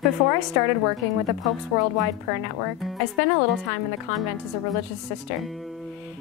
Before I started working with the Pope's Worldwide Prayer Network, I spent a little time in the convent as a religious sister.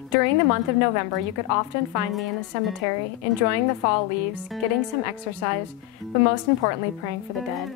During the month of November, you could often find me in the cemetery, enjoying the fall leaves, getting some exercise, but most importantly, praying for the dead.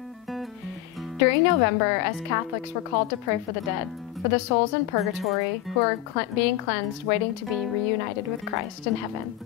During November, as Catholics, we're called to pray for the dead, for the souls in purgatory who are being cleansed, waiting to be reunited with Christ in heaven.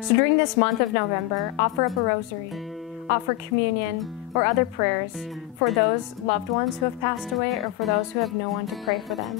So during this month of November, offer up a rosary, offer communion or other prayers for those loved ones who have passed away or for those who have no one to pray for them.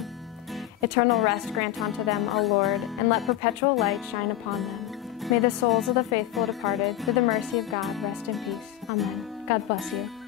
Eternal rest grant unto them, O Lord, and let perpetual light shine upon them. May the souls of the faithful departed, through the mercy of God, rest in peace. Amen. God bless you.